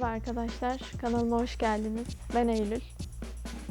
Merhaba arkadaşlar, kanalıma hoş geldiniz. Ben Eylül.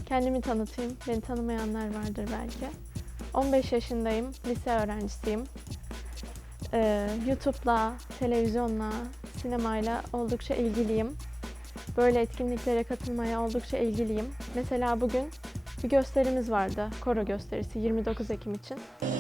Kendimi tanıtayım, beni tanımayanlar vardır belki. 15 yaşındayım, lise öğrencisiyim. Ee, YouTube'la, televizyonla, sinemayla oldukça ilgiliyim. Böyle etkinliklere katılmaya oldukça ilgiliyim. Mesela bugün bir gösterimiz vardı, koro gösterisi 29 Ekim için. Onun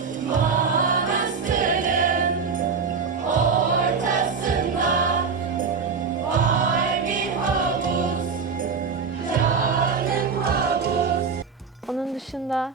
dışında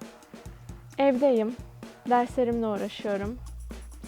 evdeyim. Derslerimle uğraşıyorum.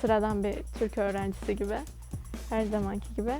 Sıradan bir Türk öğrencisi gibi. Her zamanki gibi.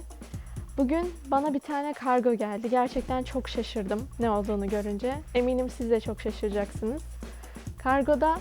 Bugün bana bir tane kargo geldi. Gerçekten çok şaşırdım ne olduğunu görünce. Eminim siz de çok şaşıracaksınız. Kargoda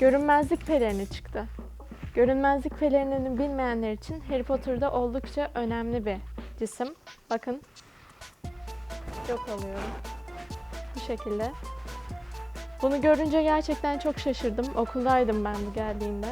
görünmezlik pelerini çıktı. Görünmezlik pelerinini bilmeyenler için Harry Potter'da oldukça önemli bir cisim. Bakın. Yok alıyorum. Bu şekilde. Bunu görünce gerçekten çok şaşırdım. Okuldaydım ben bu geldiğinde.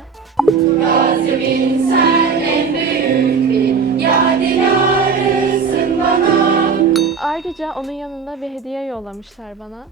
Ayrıca onun yanında bir hediye yollamışlar bana.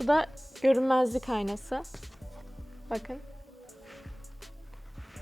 Bu da görünmezlik aynası. Bakın.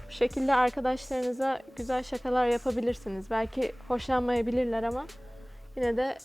Bu şekilde arkadaşlarınıza güzel şakalar yapabilirsiniz. Belki hoşlanmayabilirler ama yine de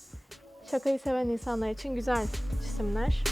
şakayı seven insanlar için güzel cisimler.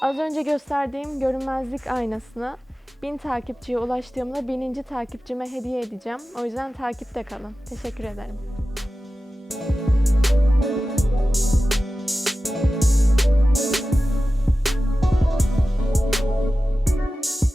Az önce gösterdiğim görünmezlik aynasını 1000 takipçiye ulaştığımda bininci takipçime hediye edeceğim. O yüzden takipte kalın. Teşekkür ederim.